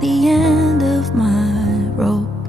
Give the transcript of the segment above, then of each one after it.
the end of my rope.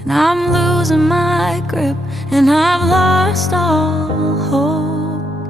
And I'm losing my grip, and I've lost all hope.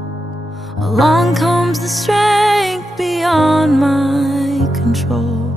Along comes the strength beyond my control.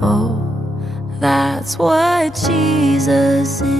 Oh, that's what Jesus is.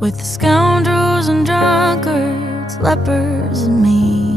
With the scoundrels and drunkards, lepers and me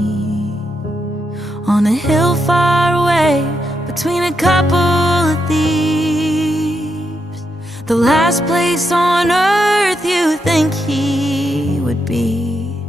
on a hill far away between a couple of thieves, the last place on earth you think he would be.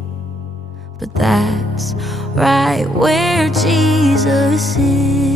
But that's right where Jesus is.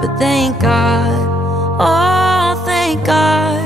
But thank God, oh, thank God,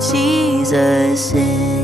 Jesus is.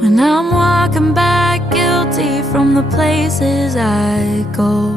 When I'm walking back guilty from the places I go,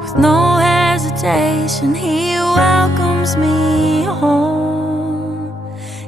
with no hesitation, He welcomes me home.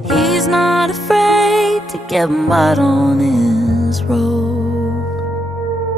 He's not afraid to get mud on His robe.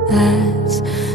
That's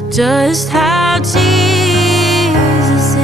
just how Jesus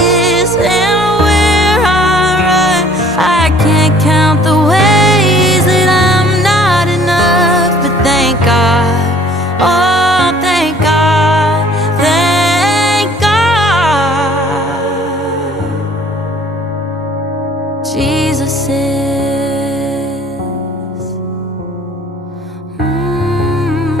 Mm.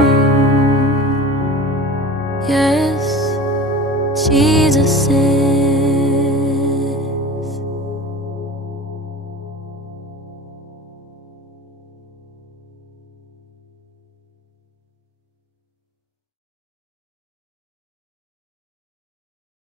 Yes, Jesus is.